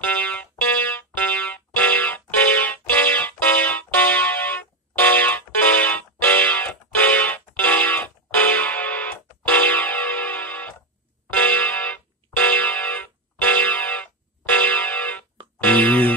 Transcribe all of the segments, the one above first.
We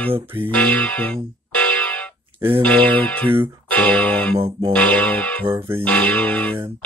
the people, in order to form a more perfect union,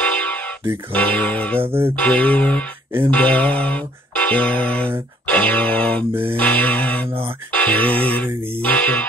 declare that the Creator endowed that all men are created equal.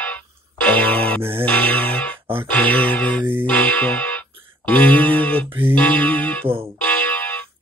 All men are created equal. We the people,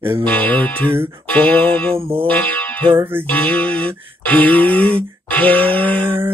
in order to form a more perfect union, declare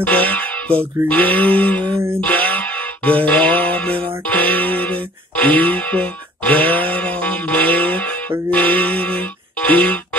that the Creator endowed that all men are created equal. That all men are created equal.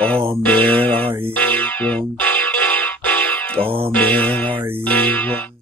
All men are equal. All men are equal.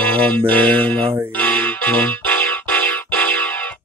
All men are equal.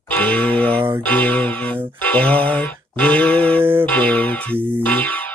They are given by liberty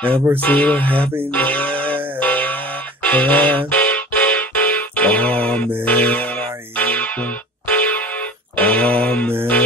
and pursuit of happiness. All men are equal. All men are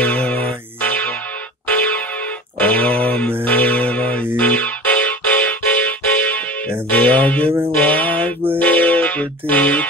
And they are given life, liberty,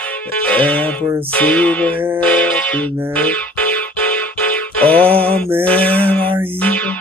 and pursuit of happiness. All men are equal.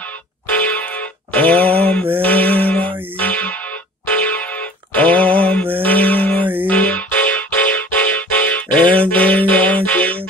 All men are equal. All men are equal. And they are given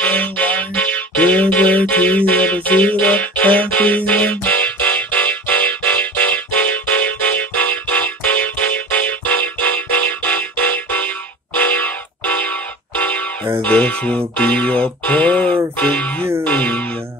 And this will be a perfect union.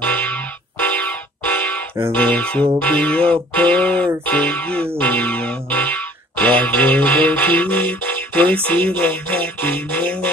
And this will be a perfect union. Life, liberty, pursuit of happiness.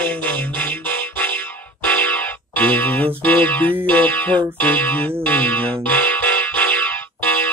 This will be a perfect union.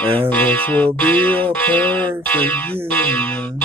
And this will be a perfect union.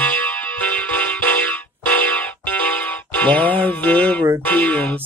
Life, liberty, and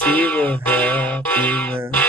of happiness.